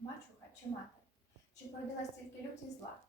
мачуха чи мати? Чи породила стільки люті зла?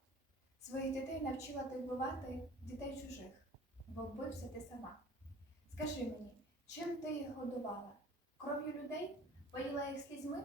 Своїх дітей навчила ти вбивати дітей чужих, бо вбився ти сама. Скажи мені, чим ти їх годувала? Кров'ю людей? Поїла їх слізьми?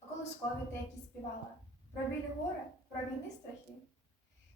А колоскові ти які співала? Про білі гори, про війни страхи?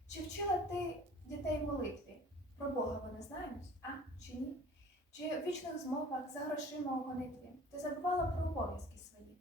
Чи вчила ти дітей молитві? Про Бога вони знають, а чи ні? Чи в вічних змовах за грошима у гонитві ти забувала про обов'язки свої?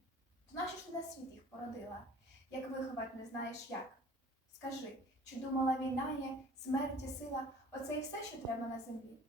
То нащо ж ти на світ їх породила? Як виховать не знаєш як? Скажи, чи думала війна є, смерть і сила, оце і все, що треба на землі?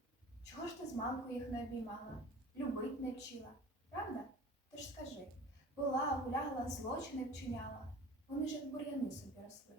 Чого ж ти змалку їх не обіймала, любить не вчила, правда? Ти ж скажи, була, гуляла, злочини вчиняла, вони ж як бур'яни собі росли.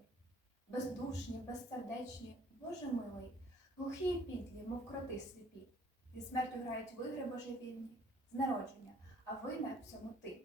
Бездушні, безсердечні, Боже милий, глухі і підлі, мов кроти сліпі. Зі смертю грають в ігри божевільні, з народження, а вина в цьому ти.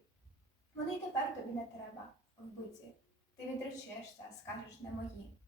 Й тепер тобі не треба, вбиті. Ти відречешся, скажеш не мої.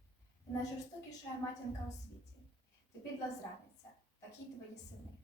Ти найжорстокіша матінка у світі. Ти підла зрадниця, такі твої сини.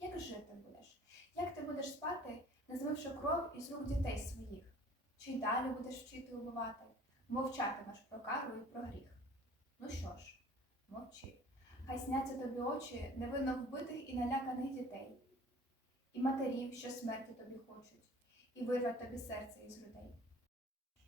Як жити будеш? Як ти будеш спати, не змивши кров із рук дітей своїх? Чи й далі будеш вчити убивати? Мовчатимеш про кару і про гріх. Ну що ж, мовчи. Хай сняться тобі очі невинно вбитих і наляканих дітей, і матерів, що смерті тобі хочуть, і вирвать тобі серце із грудей.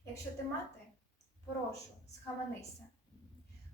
Якщо ти мати, прошу, схаменися,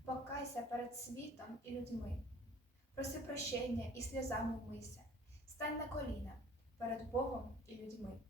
покайся перед світом і людьми, проси прощення і сльозами вмийся, стань на коліна перед Богом і людьми.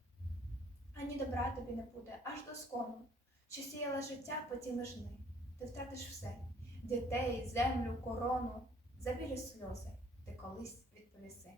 Ані добра тобі не буде аж до скону, що сіяла життя по ті лежни. Ти втратиш все дітей, землю, корону, за білі сльози ти колись відповіси.